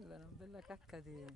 Quella è una bella cacca di...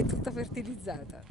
È tutta fertilizzata.